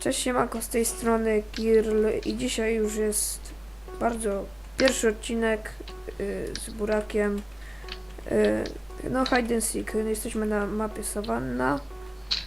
Cześć siemanko, z tej strony Kirl i dzisiaj już jest bardzo pierwszy odcinek y, z Burakiem. Y, no hide and seek. Jesteśmy na mapie Savanna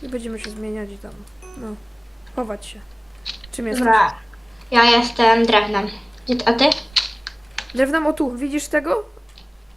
i będziemy się zmieniać i tam, no, chować się. Czym jesteś? Dobra. Ja jestem drewnem. Gdzie- A ty? Drewnam, o tu, widzisz tego?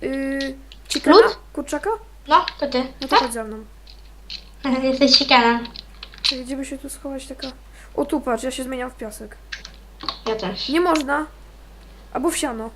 Yy, Chickena? Lód? Kurczaka? No, to ty. No to chodź za mną. Jesteś chickenem. Gdzie by się tu schować taka... O tu patrz, ja się zmieniam w piasek. Ja też. Nie można. Albo w siano.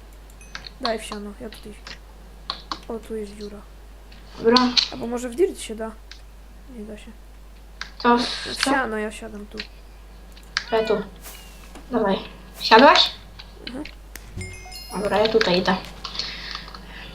Daj w siano, ja tutaj. O, tu jest dziura. Dobra. Albo może w dirt się da. Nie da się. To W co? siano, ja siadam tu. Ja tu. Dawaj. Siadłaś? Mhm. Dobra, ja tutaj idę.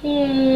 Mm,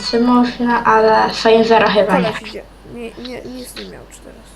się można, ale Fajenzera chyba nie. Koleś idzie. Nie, nie, nic nie miał już teraz.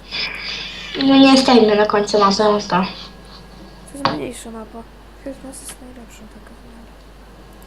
No nie jesteśmy na końcu mapy, no to. To jest mniejsza mapa. Chyba nas jest najlepsza taka.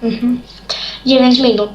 w miarę. Mhm. 9 minut.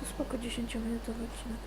To spoko 10 minutowy odcinek.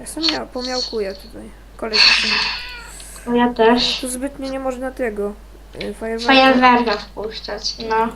Ja sam miał, pomiałkuję tutaj. Koleś się No ja też. Tu zbytnio nie można tego. y, Fajerwerka. Fajerwerka wpuszczać, no.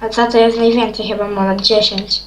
A za to jest najwięcej chyba monet? 10.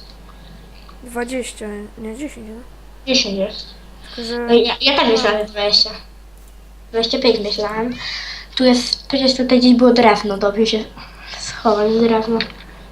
20, nie 10, no. 10 jest. Tylko, że... No ja, ja też myślałem 20. 25 myślałem. Tu jest, przecież tutaj gdzieś było drewno, dobrze się schować drewno.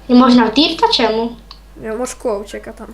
Nie można w dirta? Czemu? Nie, może szkło ucieka tam.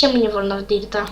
Czemu nie wolno w dirta?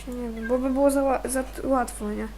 Właśnie nie wiem, bo by było za, za łatwo, nie?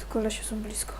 Tu kolesie są blisko.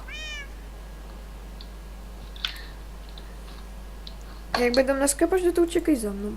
Jak będą nas sklepać, no to uciekaj za mną.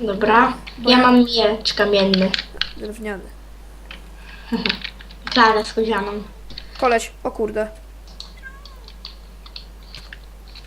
Dobra. Ja mam miecz kamienny. Drewniany. Klarę z kozianą. Koleś, o kurde.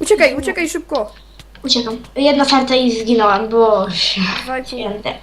Uciekaj, uciekaj szybko. Uciekam. Jedno serce i zginąłem, bo... Dwa i pół. Święte.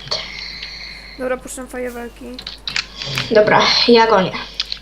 Dobra, puszczam fajerwerki. Dobra, ja gonię.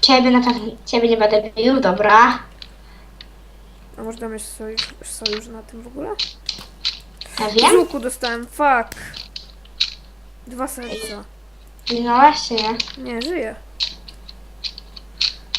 Ciebie na pewno... Ciebie nie będę bił, dobra. A może tam jest sojusz, sojusz na tym w ogóle? Ja Z wiem. łuku dostałem, fuck. Dwa serca. Zginąłeś czy nie? Nie, żyję.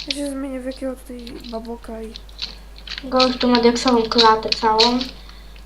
Ja się zmienię w jakiego tutaj baboka i... Gość tu ma diaksową klatę całą.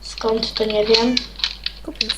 Skąd to nie wiem.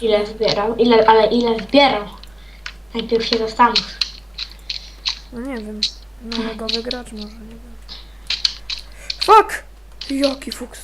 Ile zbierał? Ile, ale ile zbierał? Najpierw się zastanów. No nie wiem. Nowego gracz może, nie wiem. Fuck! Jaki fuks.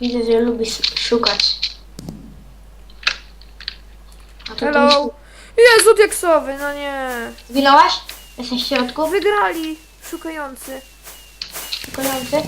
Widzę, że lubi szukać. A Hello! Jezu, diaksowy, no nie. tu- Zginąłeś? Jesteś w środku? Wygrali! Szukający. Szukający?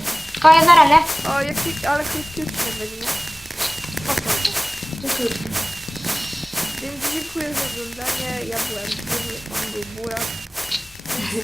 Koniec na ranę. O, jak klik, ale klik, klik nie będzie, nie? Więc dziękuję za oglądanie. Ja byłem Kirby, on był Burak.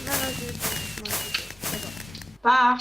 Na razie. Dobra. Pa.